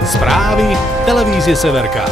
Správy televízie Severka.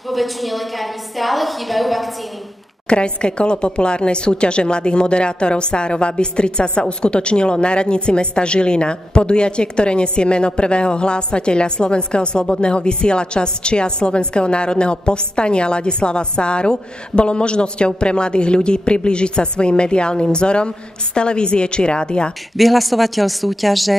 Vo väčšine lekární stále chýbajú vakcíny. Krajské kolo populárnej súťaže mladých moderátorov Sárova Bystrica sa uskutočnilo na radnici mesta Žilina. Podujatie, ktoré nesie meno prvého hlásateľa Slovenského slobodného vysielača z čia Slovenského národného povstania Ladislava Sáru, bolo možnosťou pre mladých ľudí priblížiť sa svojim mediálnym vzorom z televízie či rádia. Vyhlasovateľ súťaže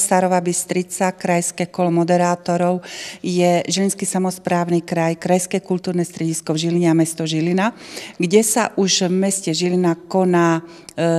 Sárova Bystrica, Krajské kolo moderátorov je Žilinský samozprávny kraj, Krajské kultúrne stredisko v Žiline a mesto Žilina, kde sa už v meste Žilina koná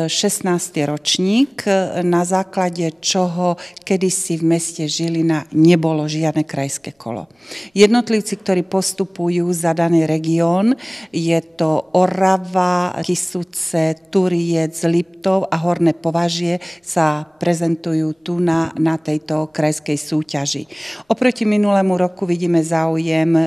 16. E, ročník, e, na základe čoho kedysi v meste Žilina nebolo žiadne krajské kolo. Jednotlivci, ktorí postupujú za daný región, je to Orava, Kisuce, Turiec, Liptov a Horné Považie sa prezentujú tu na, na tejto krajskej súťaži. Oproti minulému roku vidíme záujem e,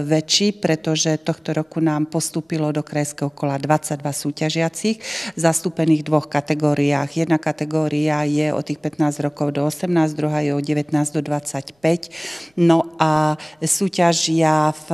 väčší, pretože tohto roku nám postúpilo do krajského kola 22 súťažiacich, zastúpených v dvoch kategóriách. Jedna kategória je od tých 15 rokov do 18, druhá je od 19 do 25. No a súťažia v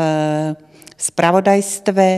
spravodajstve,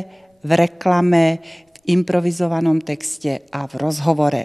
v reklame, v improvizovanom texte a v rozhovore.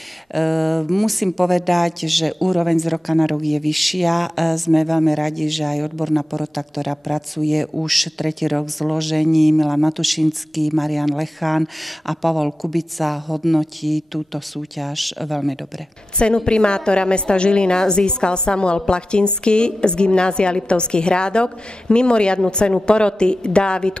Ehm, musím povedať, že úroveň z roka na rok je vyššia. Ehm, sme veľmi radi, že aj odborná porota, ktorá pracuje už tretí rok v zložení, Milan Matušinský, Marian Lechán a Pavol Kubica hodnotí túto súťaž veľmi dobre. Cenu primátora mesta Žilina získal Samuel Plachtinský z gymnázia Liptovských hrádok, mimoriadnu cenu poroty Dávid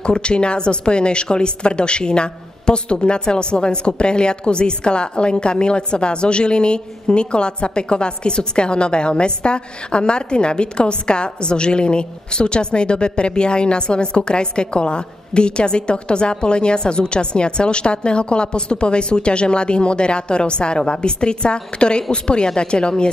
Kurčina zo Spojenej školy z Tvrdošína. Postup na celoslovenskú prehliadku získala Lenka Milecová zo Žiliny, Nikola Capeková z Kisuckého Nového mesta a Martina Vitkovská zo Žiliny. V súčasnej dobe prebiehajú na Slovensku krajské kolá. Výťazi tohto zápolenia sa zúčastnia celoštátneho kola postupovej súťaže mladých moderátorov Sárova Bystrica, ktorej usporiadateľom je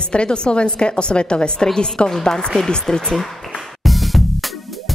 Stredoslovenské osvetové stredisko v Banskej Bystrici.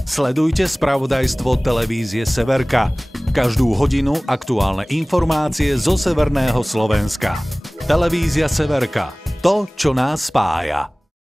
Sledujte spravodajstvo televízie Severka. Každú hodinu aktuálne informácie zo severného Slovenska. Televízia Severka. To, čo nás spája.